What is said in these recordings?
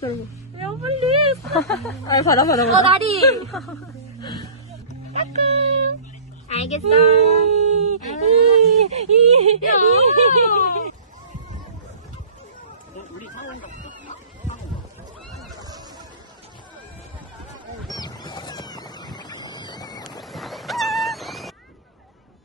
그러고. 야, 빨리. 아, 받아, 받아, 받아. 어, 나리. 알겠어.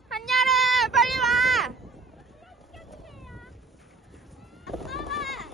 한여름 빨리 와.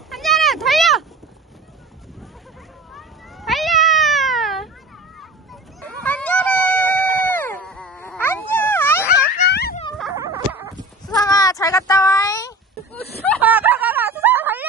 한여름 달려. 달려. 한여름. 안녕. 수상아 잘 갔다 와잉. 가, 가, 가, 가. 수상아 달려.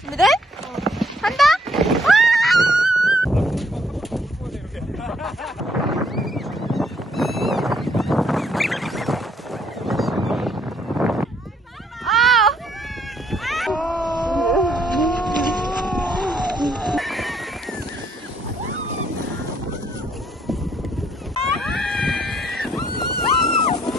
준비돼? 간다. 아!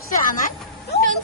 실안 할? 편지 먹어볼래?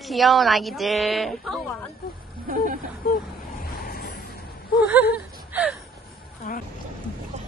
귀여운 아기들.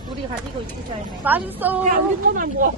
우리 가지고 있지, 잘. 맛있어. 야, 이거만 모아.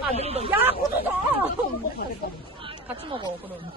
아, 늙어. 야, 고소다. 같이 먹어, 그럼.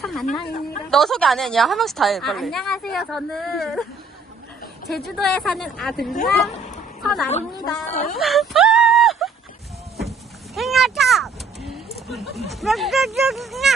참 만나입니다. 너 소개 안 했냐? 한 명씩 다 해, 아, 빨리. 안녕하세요. 저는 제주도에 사는 아들랑 서나입니다. 생야차! 먹어주나!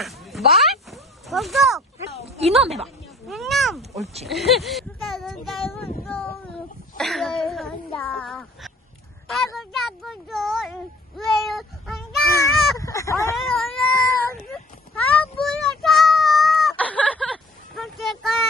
말? 먹어! 이놈 해봐. 인형! 옳지. 한다. 아이고 자꾸 좀 왜요 한다. 얼른 얼른 다 불러줘. 할게 거야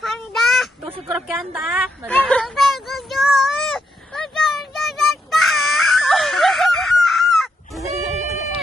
한다. 또 시끄럽게 한다. 아이고 아이고 좀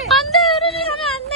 안 돼, 어른이 가면 안 돼.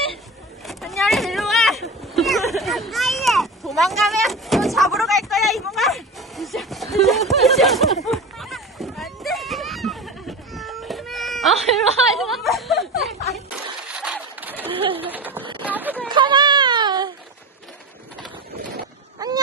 한열이 일로 와. 도망가면 또 잡으러 갈 거야, 이봉아. 안 돼. 아, 일로 와, 일로 와. 가만. 안녕.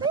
안녕.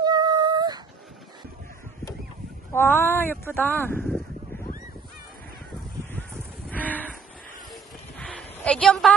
와, 예쁘다. 애기 엄마.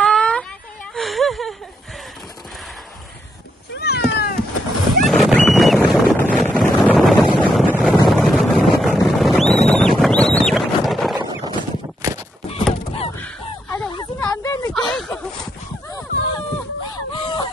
아, 안 되는데.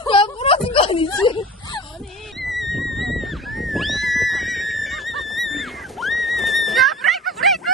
야, 부러진 거 아니지? 야, 브레이크, 브레이크!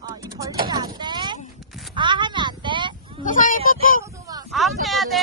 어, 이 벌리면 안 돼. 아, 하면 안 돼. 뽀뽀. 안 해야 돼.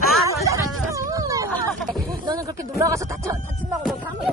아, 너는 그렇게 놀러 가서 다쳐, 다친다고 너 가면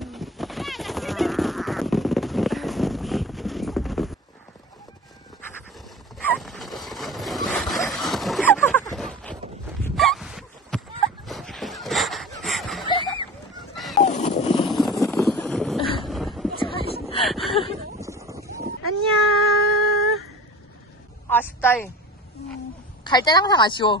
아쉽다잉. 음. 갈 때는 항상 아쉬워.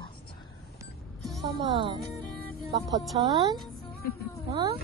서머, 막 버천? 어?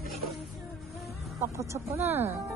막 버쳤구나.